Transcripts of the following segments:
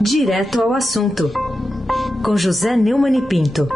Direto ao assunto, com José Neumann e Pinto.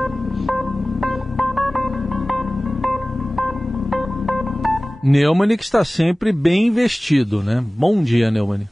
Neumann que está sempre bem vestido, né? Bom dia, Neumann.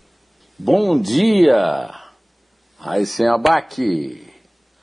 Bom dia, Aysen Abac,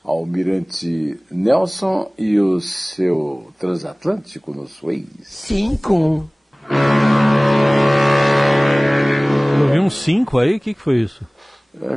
Almirante Nelson e o seu transatlântico no Suez. Cinco. Eu vi um cinco aí, o que, que foi isso?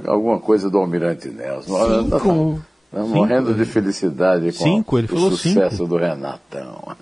Alguma coisa do Almirante Nelson. Cinco. Tá, tá morrendo de felicidade com Cinco, ele o falou sucesso cinco. do Renatão.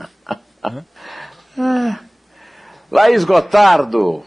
Ah. Laís Gotardo,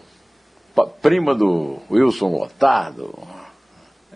prima do Wilson Gotardo,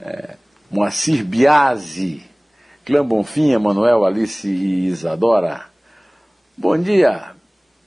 é, Moacir Biasi, Clã Bonfim, Manuel, Alice e Isadora. Bom dia,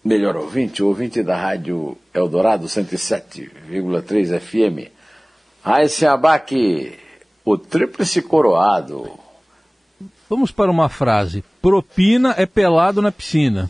melhor ouvinte, ouvinte da Rádio Eldorado 107,3 FM. Raíssa Abac, o tríplice coroado. Vamos para uma frase. Propina é pelado na piscina.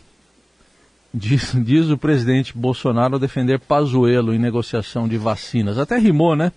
Diz, diz o presidente Bolsonaro defender Pazuello em negociação de vacinas. Até rimou, né?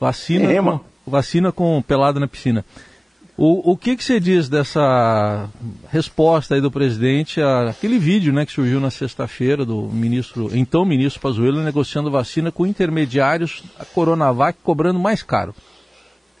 Vacina, Rima. com, vacina com pelado na piscina. O, o que, que você diz dessa resposta aí do presidente àquele vídeo né, que surgiu na sexta-feira do ministro, então ministro Pazuello, negociando vacina com intermediários, a Coronavac cobrando mais caro?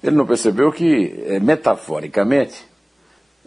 Ele não percebeu que, eh, metaforicamente,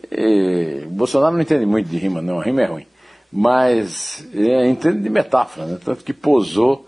eh, Bolsonaro não entende muito de rima, não, rima é ruim, mas eh, entende de metáfora, né? tanto que posou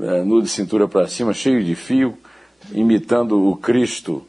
eh, nu de cintura para cima, cheio de fio, imitando o Cristo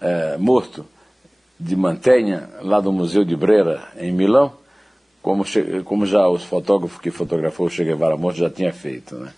eh, morto de Mantegna, lá do Museu de Brera, em Milão, como, como já os fotógrafos que fotografou o Che Guevara já tinha feito. Né?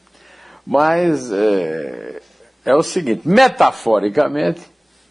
Mas é, é o seguinte, metaforicamente,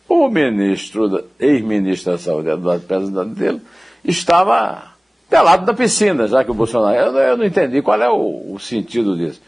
o ministro, ex-ministro da Saúde, Eduardo Pérez dele, estava pelado na piscina, já que o Bolsonaro. Eu, eu não entendi qual é o, o sentido disso.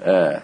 É,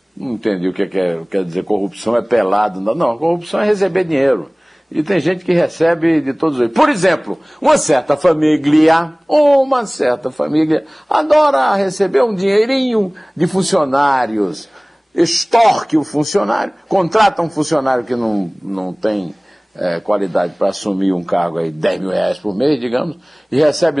não entendi o que quer, quer dizer corrupção é pelado. Não, não, corrupção é receber dinheiro. E tem gente que recebe de todos os. Por exemplo, uma certa família, uma certa família, adora receber um dinheirinho de funcionários, extorque o funcionário, contrata um funcionário que não, não tem eh, qualidade para assumir um cargo aí, 10 mil reais por mês, digamos, e recebe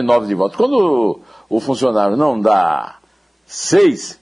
nove de volta. Quando o, o funcionário não dá seis,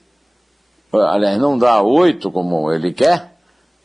aliás, não dá oito como ele quer,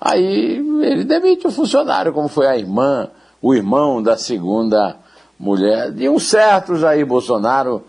aí ele demite o funcionário, como foi a irmã, o irmão da segunda mulher, de um certo Jair Bolsonaro,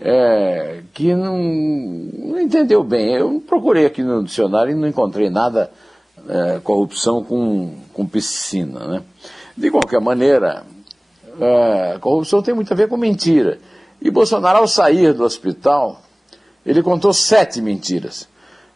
é, que não, não entendeu bem. Eu procurei aqui no dicionário e não encontrei nada é, corrupção com, com piscina. Né? De qualquer maneira, é, corrupção tem muito a ver com mentira. E Bolsonaro, ao sair do hospital, ele contou sete mentiras.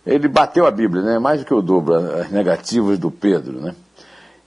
Ele bateu a Bíblia, né? mais do que o dobro, as negativas do Pedro. Né?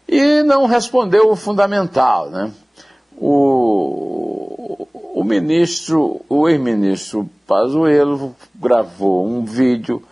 E não respondeu o fundamental. Né? O, o ministro, o ex-ministro Pazuello gravou um vídeo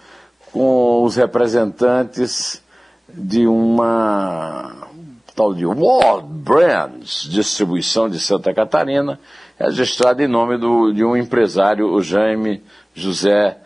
com os representantes de uma tal de World Brands Distribuição de Santa Catarina, registrada em nome do, de um empresário, o Jaime José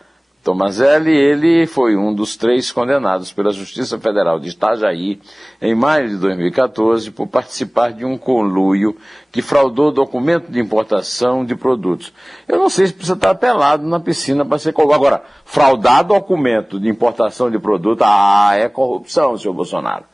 Tomazelli. Ele foi um dos três condenados pela Justiça Federal de Itajaí em maio de 2014 por participar de um conluio que fraudou documento de importação de produtos. Eu não sei se precisa estar pelado na piscina para ser corrupto. Agora, fraudar documento de importação de produto, ah, é corrupção, senhor Bolsonaro.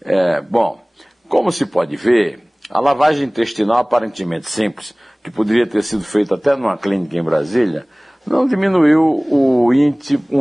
É, bom, como se pode ver, a lavagem intestinal aparentemente simples, que poderia ter sido feita até numa clínica em Brasília, não diminuiu o,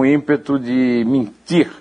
ímpeto de mentir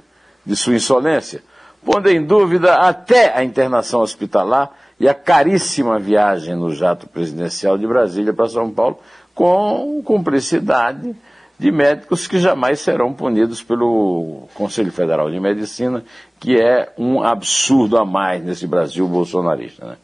de sua insolência, pondo em dúvida até a internação hospitalar e a caríssima viagem no jato presidencial de Brasília para São Paulo, com cumplicidade de médicos que jamais serão punidos pelo Conselho Federal de Medicina, que é um absurdo a mais nesse Brasil bolsonarista. Né?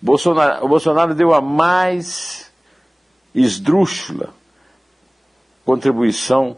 Bolsonaro, o Bolsonaro deu a mais esdrúxula contribuição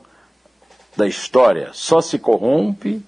da história. Só se corrompe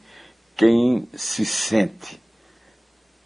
quem se sente.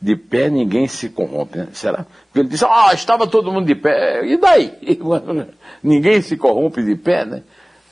De pé ninguém se corrompe. Né? Será? Ele disse, ah, estava todo mundo de pé. E daí? ninguém se corrompe de pé, né?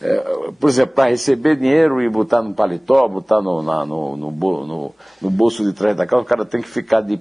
é, por exemplo, para receber dinheiro e botar no paletó, botar no, na, no, no, no, no, bolso de trás da calça, o cara tem que ficar de,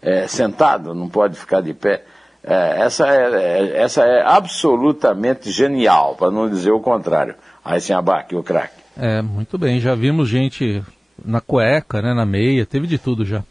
é, sentado, não pode ficar de pé. É, essa, é, é essa é absolutamente genial, para não dizer o contrário. Aí sim, abaque, o craque. É, muito bem. Já vimos gente na cueca, né, na meia, teve de tudo já.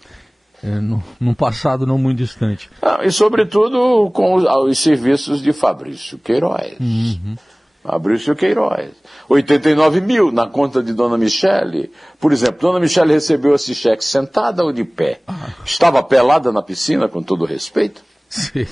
É, no, num passado não muito distante. Ah, e sobretudo com os, os, serviços de Fabrício Queiroz. Uhum. Fabrício Queiroz. 89 mil na conta de Dona Michele. Por exemplo, Dona Michele recebeu esse cheque sentada ou de pé? Ah. Estava pelada na piscina, com todo respeito? Sim.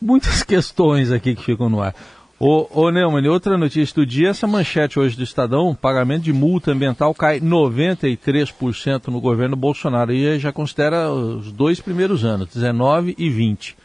Muitas questões aqui que ficam no ar. Ô, ô Neumann, outra notícia do dia, essa manchete hoje do Estadão, pagamento de multa ambiental cai 93% no governo Bolsonaro. E já considera os dois primeiros anos, 19 e 20. O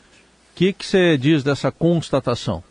que você diz dessa constatação?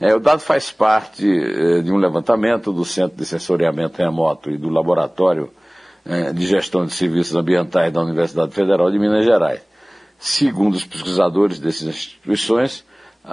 É, o dado faz parte eh, de um levantamento do Centro de Sensoriamento Remoto e do Laboratório eh, de Gestão de Serviços Ambientais da Universidade Federal de Minas Gerais. Segundo os pesquisadores dessas instituições,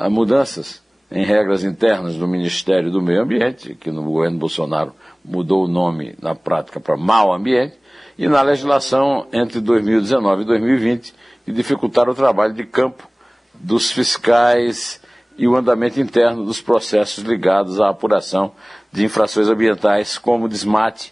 mudanças em regras internas do Ministério do Meio Ambiente, que no governo Bolsonaro mudou o nome na prática para Mal Ambiente, e na legislação entre 2019 e 2020, que dificultaram o trabalho de campo dos fiscais e o andamento interno dos processos ligados à apuração de infrações ambientais, como desmate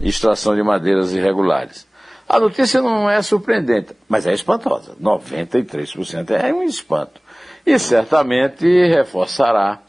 e extração de madeiras irregulares. A notícia não é surpreendente, mas é espantosa. 93% é um espanto e certamente reforçará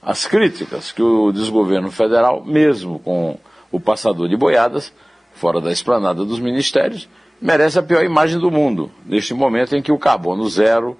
as críticas que o desgoverno federal, mesmo com o passador de boiadas, fora da esplanada dos ministérios, merece a pior imagem do mundo, neste momento em que o carbono zero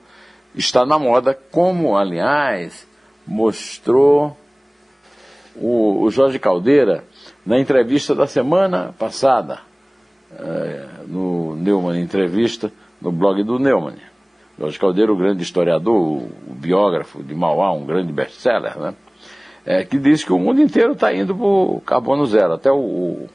está na moda, como, aliás, mostrou o, Jorge Caldeira na entrevista da semana passada, no Neumann Entrevista, no blog do Neumann. Jorge Caldeiro, o grande historiador, o, biógrafo de Mauá, um grande best-seller, né? É, que diz que o mundo inteiro está indo para o carbono zero. Até o, o,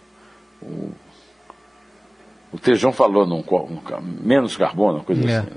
o, o Tejão falou num, num, menos carbono, coisa é. assim.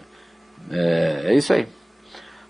É, é, isso aí.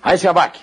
Raíssa Abac.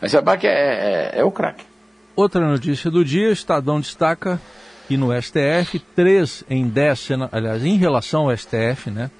Raíssa Abac é, é, é o craque. Outra notícia do dia, Estadão destaca que no STF, três em dez, aliás, em relação ao STF, né?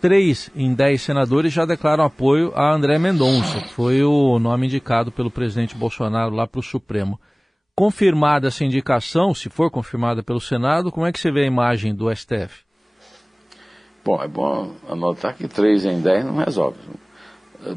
três em dez senadores já declaram apoio a André Mendonça, que foi o nome indicado pelo presidente Bolsonaro lá para o Supremo. Confirmada essa indicação, se for confirmada pelo Senado, como é que você vê a imagem do STF? Bom, é bom anotar que três em dez não resolve.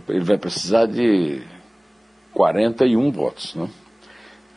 Ele vai precisar de 41 votos, né?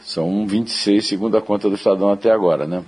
São 26, segundo a conta do Estadão até agora, né?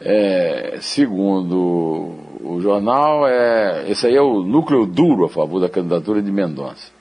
É, segundo o jornal, é, esse aí é o núcleo duro a favor da candidatura de Mendonça.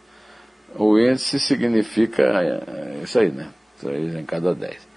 O índice significa é, isso aí, né? Três em cada dez.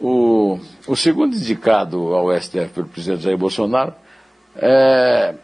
O, o segundo indicado ao STF pelo presidente Jair Bolsonaro é,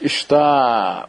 está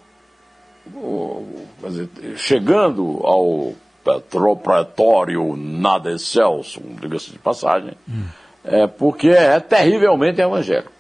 dizer, chegando ao petropretório nada excelso, diga-se de passagem, hum. é, porque é terrivelmente evangélico.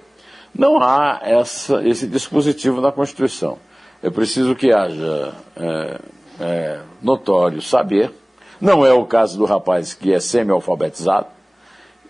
Não há essa, esse dispositivo na Constituição. É preciso que haja é, é, notório saber. Não é o caso do rapaz que é semi-alfabetizado.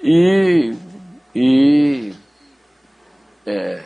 E, e é,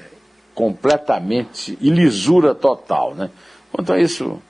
completamente e lisura total. Né? Quanto a isso,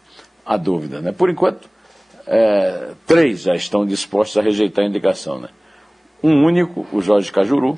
há dúvida. Né? Por enquanto, é, três já estão dispostos a rejeitar a indicação. Né? Um único, o Jorge Cajuru,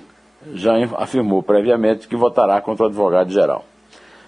já afirmou previamente que votará contra o advogado-geral.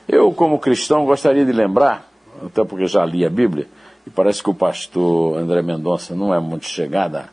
Eu, como cristão, gostaria de lembrar, até porque já li a Bíblia, e parece que o pastor André Mendonça não é muito chegada,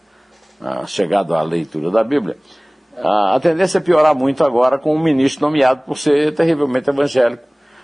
chegado à leitura da Bíblia, a tendência é piorar muito agora com um ministro nomeado por ser terrivelmente evangélico,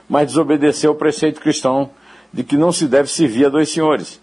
mas desobedeceu o preceito cristão de que não se deve servir a dois senhores.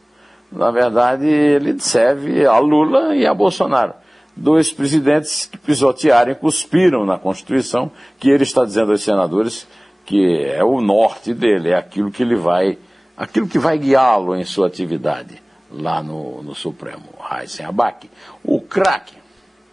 Na verdade, ele serve a Lula e a Bolsonaro dois presidentes que pisotearam e cuspiram na Constituição, que ele está dizendo aos senadores que é o norte dele, é aquilo que ele vai, aquilo que vai guiá-lo em sua atividade lá no, no Supremo. Raíssen Abac, o craque.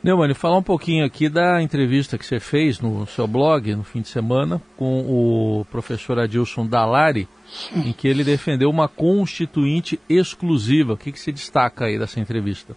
Neumann, falar um pouquinho aqui da entrevista que você fez no seu blog no fim de semana com o professor Adilson Dalari, em que ele defendeu uma constituinte exclusiva. O que, que se destaca aí dessa entrevista?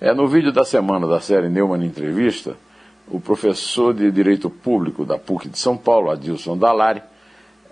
É, no vídeo da semana da série Neumann Entrevista, o professor de Direito Público da PUC de São Paulo, Adilson Dalari,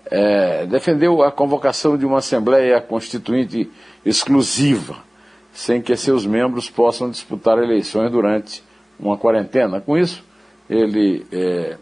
é, defendeu a convocação de uma Assembleia Constituinte exclusiva sem que seus membros possam disputar eleições durante uma quarentena. Com isso, ele é,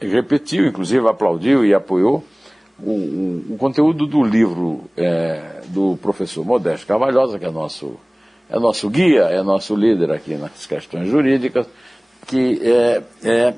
repetiu, inclusive aplaudiu e apoiou o, o, o conteúdo do livro é, do professor Modesto Carvalhosa, que é nosso, é nosso guia, é nosso líder aqui nas questões jurídicas, que é, é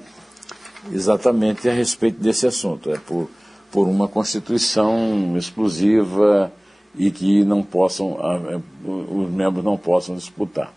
exatamente a respeito desse assunto, é por, por uma constituição exclusiva e que não possam, é, os membros não possam disputar.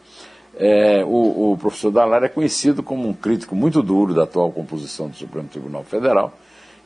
É, o, o, professor Dallar é conhecido como um crítico muito duro da atual composição do Supremo Tribunal Federal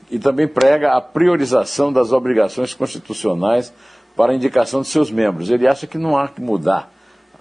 e também prega a priorização das obrigações constitucionais para a indicação de seus membros. Ele acha que não há que mudar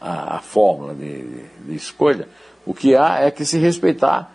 a, a fórmula de, de, escolha, o que há é que se respeitar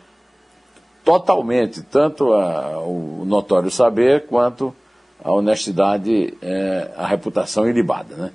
totalmente tanto a, o notório saber quanto a honestidade, é, a reputação ilibada, né?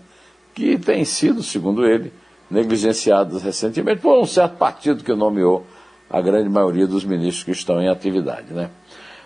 que tem sido, segundo ele, negligenciadas recentemente por um certo partido que nomeou a grande maioria dos ministros que estão em atividade. Né?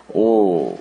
O...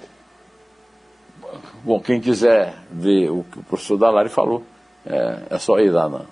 Bom, quem quiser ver o que o professor Dalari falou, é, é só ir lá na,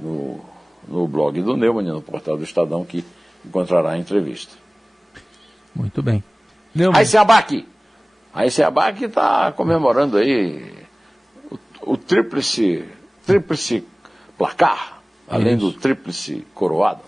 no, no blog do Neumann, no portal do Estadão, que encontrará a entrevista. Muito bem. Neumann. Aí se abaque! A ICEABAC está comemorando aí o, o tríplice, tríplice placar, além Isso. do tríplice coroado.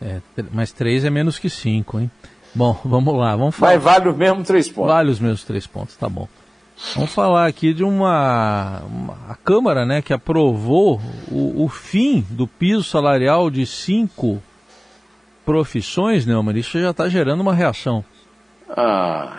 É, mas três é menos que cinco, hein? Bom, vamos lá, vamos falar. Mas vale os mesmos três pontos. Vale os mesmos três pontos, tá bom. Vamos falar aqui de uma, uma a Câmara, né, que aprovou o, o fim do piso salarial de cinco profissões, Neumann. Isso já está gerando uma reação. Ah,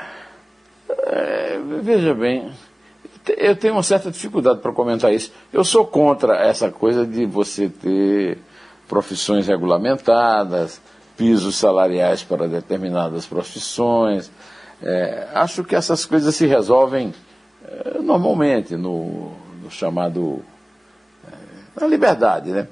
é, veja bem, eu tenho uma certa dificuldade para comentar isso. Eu sou contra essa coisa de você ter profissões regulamentadas, pisos salariais para determinadas profissões. É, acho que essas coisas se resolvem é, normalmente no, no chamado. É, na liberdade, né?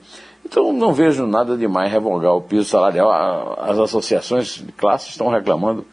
Então não vejo nada de mais revogar o piso salarial. As associações de classe estão reclamando.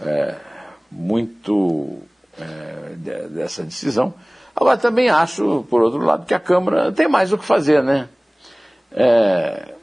É, muito é, dessa decisão. Agora, também acho, por outro lado, que a Câmara tem mais o que fazer, né? É,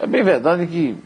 é bem verdade que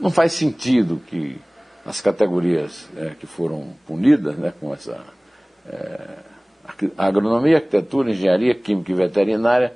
não faz sentido que as categorias é, que foram punidas né, com essa é, agronomia, arquitetura, engenharia, química e veterinária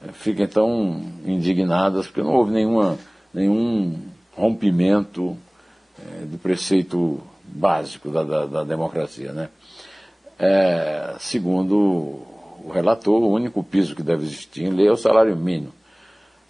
é, fiquem tão indignadas porque não houve nenhuma, nenhum rompimento é, do preceito básico da, da, da democracia. Né? É, segundo o relator, o único piso que deve existir em lei é o salário mínimo.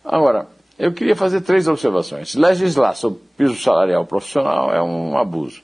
Agora, eu queria fazer três observações. Legislar sobre piso salarial profissional é um abuso.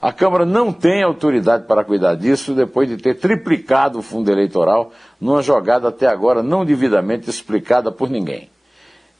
A Câmara não tem autoridade para cuidar disso depois de ter triplicado o fundo eleitoral numa jogada até agora não devidamente explicada por ninguém.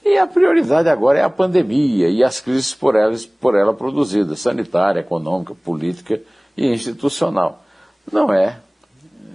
E a prioridade agora é a pandemia e as crises por ela, por ela produzidas, sanitária, econômica, política e institucional. Não é,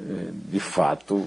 eh, de fato,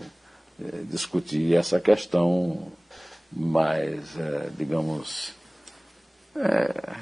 eh, discutir essa questão mais, eh, digamos, é,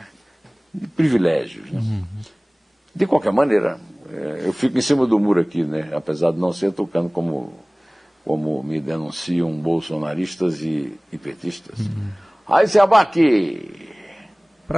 de privilégios. Né? Uhum. De qualquer maneira, eu fico em cima do muro aqui, né? apesar de não ser tocando como, como me denunciam bolsonaristas e, e petistas. Uhum. Aí se abaque.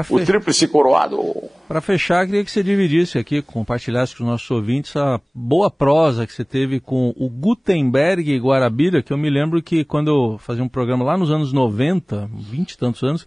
Fe... O tríplice coroado. Para fechar, queria que você dividisse aqui, compartilhasse com os nossos ouvintes a boa prosa que você teve com o Gutenberg Guarabira, que eu me lembro que quando eu fazia um programa lá nos anos 90, 20 e tantos anos,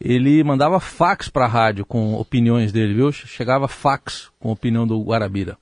ele mandava fax para a rádio com opiniões dele, viu? Chegava fax com a opinião do Guarabira.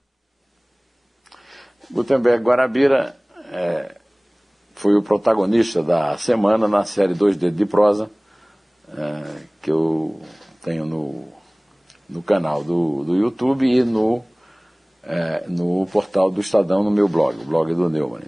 Gutenberg Guarabira é, foi o protagonista da semana na série Dois Dedos de Prosa, é, que eu tenho no, no canal do, do YouTube e no, é, no portal do Estadão, no meu blog, o blog do Neumann.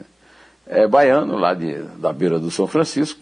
É baiano, lá de, da beira do São Francisco,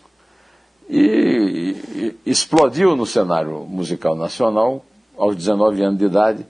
e, e explodiu no cenário musical nacional aos 19 anos de idade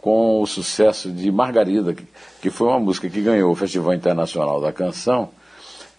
com o sucesso de Margarida, que, foi uma música que ganhou o Festival Internacional da Canção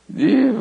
de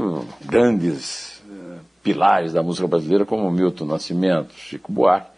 grandes eh, pilares da música brasileira como Milton Nascimento, Chico Buarque,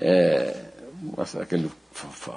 é, aquele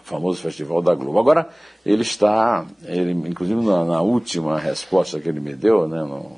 famoso Festival da Globo. Agora, ele está, ele, inclusive na, na, última resposta que ele me deu né, no,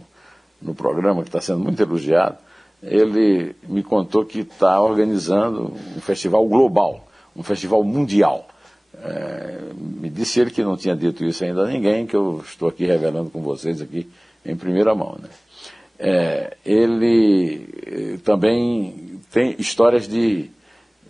no programa, que está sendo muito elogiado, ele me contou que está organizando um festival global, um festival mundial. É, me disse ele que não tinha dito isso ainda a ninguém, que eu estou aqui revelando com vocês aqui em primeira mão. Né? É, ele eh, também tem histórias de,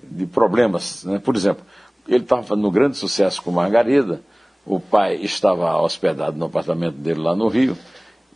de problemas. Né? Por exemplo, ele estava no grande sucesso com Margarida, o pai estava hospedado no apartamento dele lá no Rio,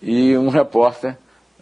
e um repórter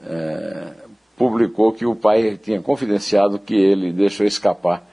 é, publicou que o pai tinha confidenciado que ele deixou escapar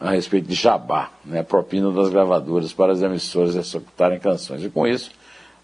a respeito de jabá, né, propina das gravadoras para as emissoras executarem canções. E com isso,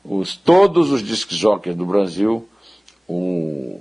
os, todos os disc jockeys do Brasil o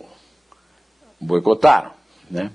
boicotaram. Né?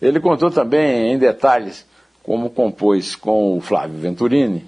Ele contou também em detalhes como compôs com o Flávio Venturini,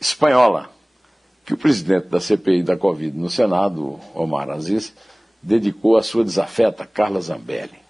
espanhola, que o presidente da CPI da Covid no Senado, Omar Aziz, dedicou à sua desafeta Carla Zambelli.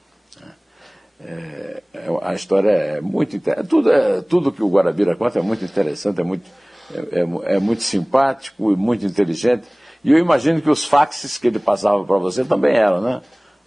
É, é, a história é muito tudo é, tudo que o Guarabira conta é muito interessante, é muito, é, é, é muito simpático e muito inteligente. E eu imagino que os faxes que ele passava para você também eram, né?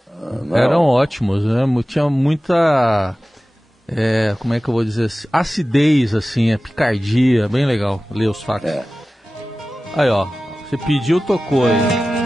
Ah, não eram ótimos, né? Tinha muita é, como é que eu vou dizer, acidez, assim, é picardia, bem legal ler os fatos. É. Aí, ó, você pediu, tocou aí.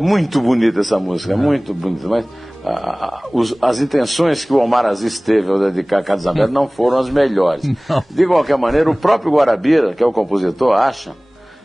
Muito bonita essa música, é, muito bonita, mas a, a, os, as intenções que o Omar Aziz teve ao dedicar a Casa Isabel não foram as melhores. Não. De qualquer maneira, o próprio Guarabira, que é o compositor, acha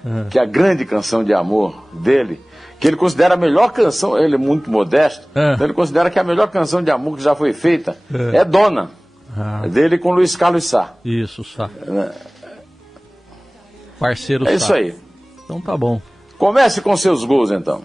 é. que a grande canção de amor dele, que ele considera a melhor canção, ele é muito modesto, é. então ele considera que a melhor canção de amor que já foi feita é, é Dona, ah. dele com Luiz Carlos Sá. Isso, Sá. É. Parceiro É Sá. isso aí. Então tá bom. Comece com seus gols, então.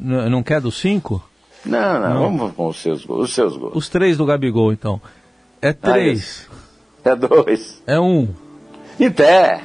Não quer dos cinco? Não, não, não, vamos com os seus gols. Os seus gols. Os três do Gabigol, então. É três. Ah, é dois. É um. E pé.